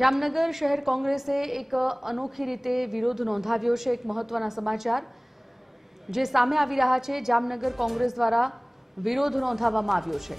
જામનગર શહેર કોંગ્રેસે એક અનોખી રીતે વિરોધ નોંધાવ્યો છે, એક મહત્વના સમાચાર જે સામે આવી રહ્યા છે, જામનગર કોંગ્રેસ દ્વારા વિરોધ નોંધાવવામાં આવ્યો છે.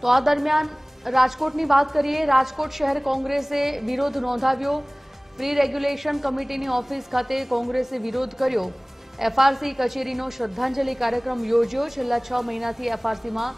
તો આ દરમિયાન રાજકોટની વાત કરીએ, રાજકોટ શહેર કોંગ્રેસે વિરોધ નોંધાવ્યો. પ્રી રેગ્યુલેશન કમિટીની ઓફિસ ખાતે કોંગ્રેસે વિરોધ કર્યો. એફઆરસી કચેરીનો શ્રદ્ધાંજલિ કાર્યક્રમ યોજ્યો. છેલ્લા છ મહિનાથી એફઆરસીમાં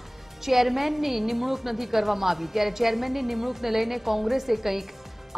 ચેરમેનની નિમણૂક નથી કરવામાં આવી. ત્યારે ચેરમેનની નિમણૂકને લઈને કોંગ્રેસે કંઈક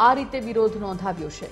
આ રીતે વિરોધ નોંધાવ્યો છે.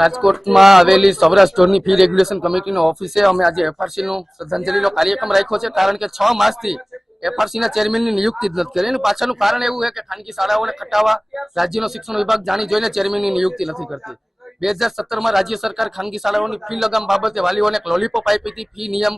રાજકોટમાં આવેલી સૌરાષ્ટ્રની ફી રેગ્યુલેશન કમિટીની ઓફિસે અમે આજે એફઆરસીનો શ્રદ્ધાંજલિનો કાર્યક્રમ રાખ્યો છે. કારણ કે છ માસથી એફઆરસી ના ચેરમેનની નિયુક્તિ જ નથી કરી. પાછળનું કારણ એવું છે કે ખાનગી શાળાઓને ખટાવવા રાજ્યનો શિક્ષણ વિભાગ જાણી જોઈને ચેરમેનની નિયુક્તિ નથી કરતી. બે હજાર સત્તરમાં રાજ્ય સરકાર ખાનગી શાળાઓની ફી લગામ બાબતે વાલીઓને લોલીપોપ આપી હતી. ફી નિયમ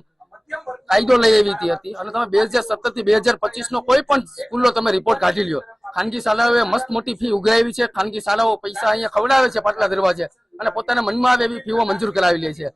કાયદો લઈ આવી હતી અને તમે બે હજાર સત્તરથી બે હજાર પચીસ નો કોઈ પણ સ્કૂલનો તમે રિપોર્ટ કાઢી લ્યો. ખાનગી શાળાઓએ મસ્ત મોટી ફી ઉઘરાવી છે. ખાનગી શાળાઓ પૈસા અહીંયા ખવડાવે છે પાટલા દરવાજે. અને પોતાના મનમાં આવે એવી ફીઓ મંજૂર કરાવી લે છે.